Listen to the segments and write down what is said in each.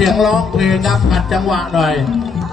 เสียงร้องเพลงครับขัดจังหวะหน่อย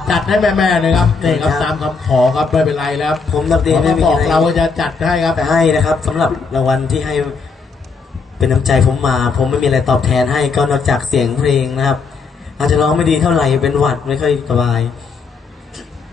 จัดให้แม่ๆเลยครับนี่ครับครับตามคำขอครับไม่เป็นไรแล้วผมนับดีเขาไม่มีบอกอะไรเราจะจัดให้ครับไปให้นะครับสำหรับรางวัลที่ให้เป็นน้ำใจผมมา ผมไม่มีอะไรตอบแทนให้ก็นอกจากเสียงเพลงนะครับ อาจจะร้องไม่ดีเท่าไหร่เป็นหวัดไม่ค่อยสบาย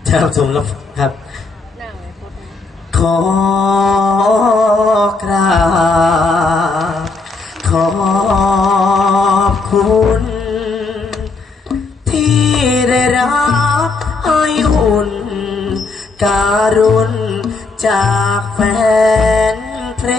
ครับชมแล้วครับ ขอ ที่ได้รับให้หุ่น การุณจากแฟนเพล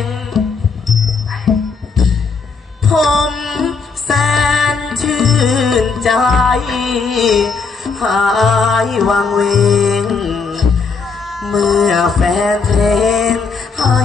ง ผมแสนชื่นใจ หายวังเวง เมื่อแฟนเพลงให้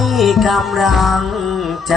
กำลังใจ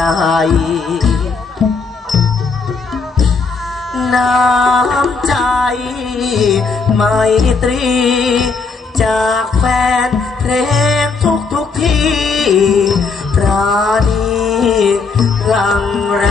น้ำใจไมตรี จากแฟนเพลงทุกทุกที่ปราณีรังไร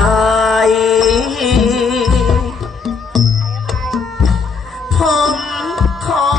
ผมขอ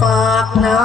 ฝากน้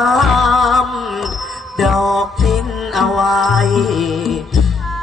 ำดอกทิ้นเอาไว้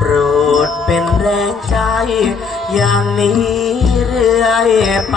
ปรดเป็นแรงใจ อย่างนี้เรื่อยไป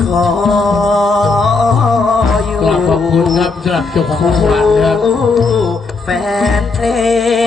ขออยู่ กราบขอบคุณครับสำหรับเจ้าของรางวัลนะครับ แฟนเพล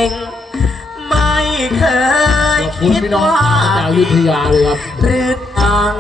ง ไม่เคยขอบคุณคิดพี่น้องว่าจากอยุธยาเลยครับ หรืออัง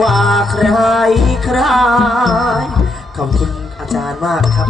กว่าใครใครขอบคุณอาจารย์มากครับ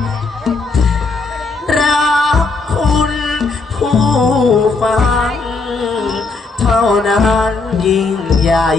ใหญ่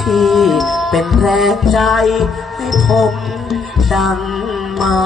ที่เป็นแรงใจให้ผมดังมา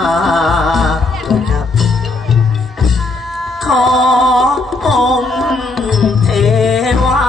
ครับขอองเทวา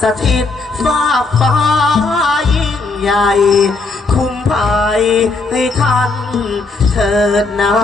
สถิตฟ้าฟ้ายิ่งใหญ่ คุ้มภัยให้ท่านเถิดนา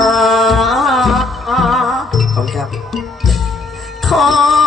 ขอบคุณครับขอ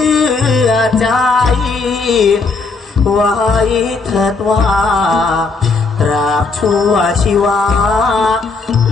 ชื่อใจ ไว้เถิดว่า ตราบชั่วชีวา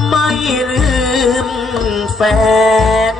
ไม่ลืมแฟน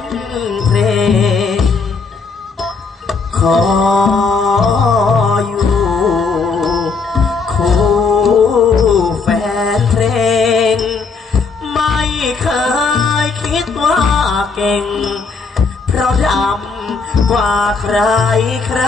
เพลงขออยู่คู่แฟนเพลง ไม่เคยคิดว่าเก่ง ดำกว่าใครใคร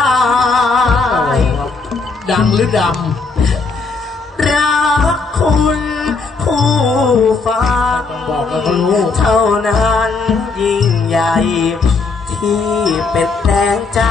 ดังหรือดรักคุณผู้ฟังำบอกแล้วเขารู้เท่านั้นยิ่งใหญ่ ที่เป็นแรงใจ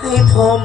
ให้ผม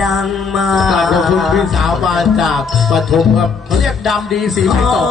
ดังมากราบขอบคุณพี่สาวมาจากปทุมครับเขาเรียกดำดีสีขไม่ตก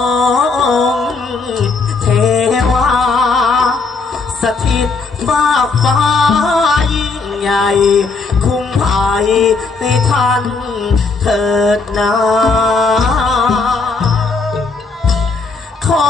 สถิตฟ้าฟ้ายิ่งใหญ่ คุ้มภัยให้ท่านเถิดนาขอ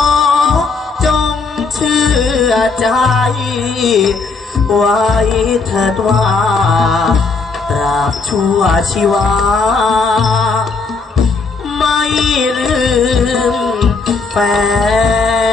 จงเชื่อใจ ไว้เถิดว่า ตราบชั่วชีวา ไม่ลืมแฟน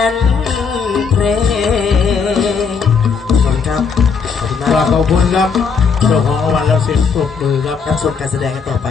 ขอบคุณครับเจ้าของรางวัลเราเสียงปรบมือครับรับชมการแสดงกันต่อไป